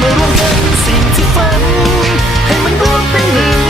มาร่วมกันสิ่งที่ฝัน ให้มันรวมเป็นหนึ่ง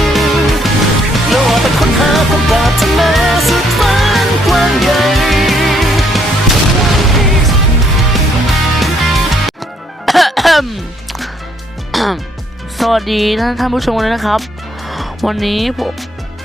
แล้วออกไปค้นหาความปรารถนาสุดฝันกว้างใหญ่สวัสดีท่านท่านผู้ชมเลยนะครับ วันนี้ผม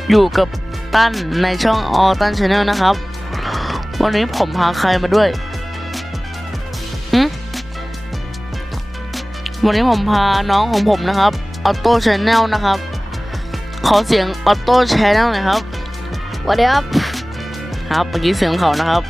อยู่กับตั้นในช่องออตั้นชาแนลนะครับ วันนี้ผมพาใครมาด้วย วันนี้ผมพาน้องของผมนะครับออโต้ชาแนลนะครับ ขอเสียงออโต้ชาแนลหน่อยครับสวัสดีครับครับเมื่อกี้เสียงเขานะครับ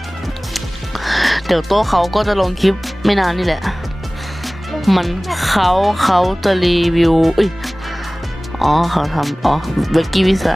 เดี๋ยวโต้เขาก็จะลงคลิปไม่นานนี่แหละ มันเขาเขาจะรีวิวอุ้ยอ๋อเขาทำอ๋อเบกกี้วิสา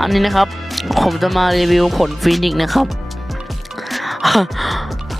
อันนี้นะครับ ผมจะมารีวิวผลฟีนิกซ์นะครับ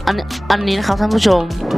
อันอันนี้นะครับท่านผู้ชมเ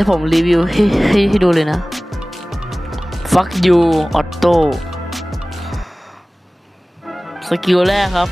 ดี๋ยวผมรีวิวให้ให้ให้ดูเลยนะ fuck you auto สกิลแรกครับ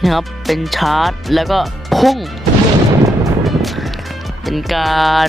นี่ครับ เป็นชาร์จ แล้วก็พุ่ง เป็นการ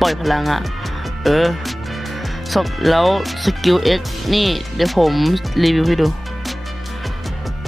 ปล่อยพลังอะ่ะ เออแล้วสกิล X นี่เดี๋ยวผมรีวิวให้ดู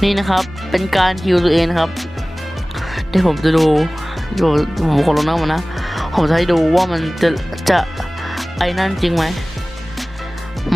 นี่นะครับ เป็นการฮิวตัวเองนะครับ เดี๋ยวผมจะดู ดี๋ยวผมขอลงน้ำมานะ ผมจะให้ดูว่ามันจะจะไอ้นั่นจริงไหม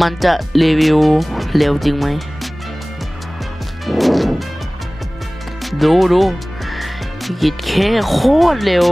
มันจะรีวิวเร็วจริงไหม ดูดูกิดเคโคตรเร็ว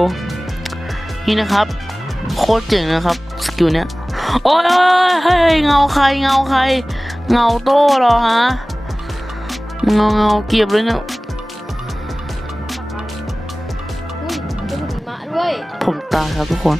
นี่นะครับ โคตรเจ๋งนะครับ สกิลเนี้ย โอ้ยเฮ้ยเงาใครเงาใคร เงาโต้หรอฮะ เงาเงาเก็บเลยเนี่ยะด้วย ผมตายครับทุกคน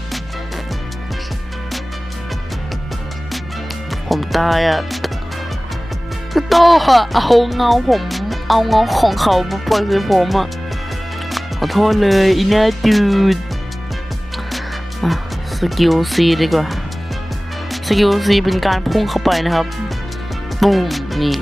ผมตายอะโต้อะเอาเงาผม เอาเงาของเขามาปล่อยใส่ผมอะ ขอโทษเลยอีน่าจูดสกิลซีดีกว่า สกิลซีเป็นการพุ่งเข้าไปนะครับปุ้มนี่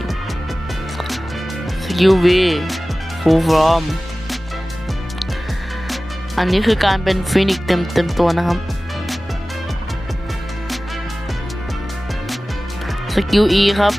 สกิลวีฟูลฟรอม อันนี้คือการเป็นฟินิกเต็มเต็มตัวนะครับ สกิล E ครับ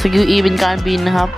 สกิล E เป็นการบินนะครับ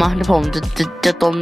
มาเดี๋ยวผมจะจะจะตม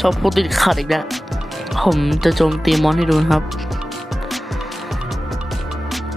ชอบพูดติดขัดอีกแล้วผมจะโจมตีมอนให้ดูนะครับ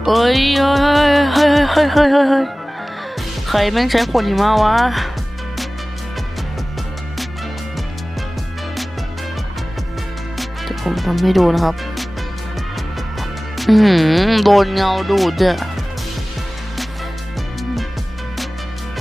เอ้ยเฮ้ยเฮ้ยเฮ้ยเฮ้ยเฮ้ยเฮ้ยใครแม่งใช้ผลหิมะวะ ผมทำให้ดูนะครับ อือหือโดนเงาดูดอะ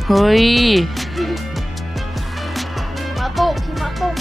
เฮ้ยหิมะตกหิมะตก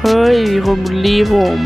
เฮ้ยมีคนบูลลี่ผม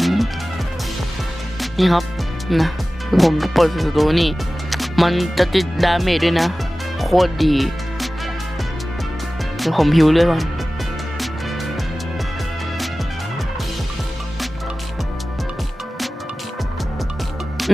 นี่ครับ นะ ผมจะเปิดสตูนี่ มันจะติดดาเมจด้วยนะ โคตรดี เดี๋ยวผมพิวเรื่อยก่อน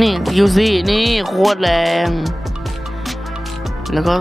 นี่คิวซี่นี่โคตรแรง แล้วก็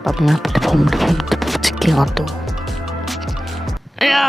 แป๊บนะเดี๋ยวผมเดี๋ยวผมจะเก่งออโต้อ้ยา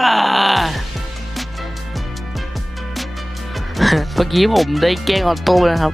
เมื่อกี้ผมได้แกล้งออโต้นะครับ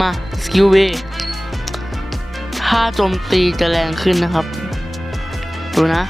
มาสกิลเวถ้าโจมตีจะแรงขึ้นนะครับ ดูนะ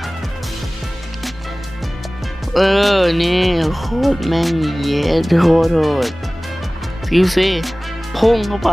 เออ นี่โคตรแม่งเย็ดโคตรโหดฟิวซี่ พุ่งเข้าไป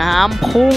น้ำพุ่ง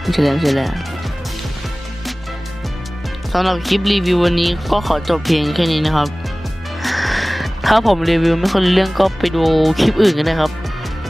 ไม่ใช่แล้วไม่ใช่แล้วสำหรับคลิปรีวิววันนี้ก็ขอจบเพียงแค่นี้นะครับ ถ้าผมรีวิวไม่ค่อยเรื่องก็ไปดูคลิปอื่นกันนะครับ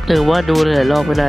หรือว่าดูหลายๆรอบก็ได้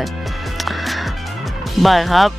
บายครับ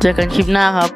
เจอกันคลิปหน้าครับ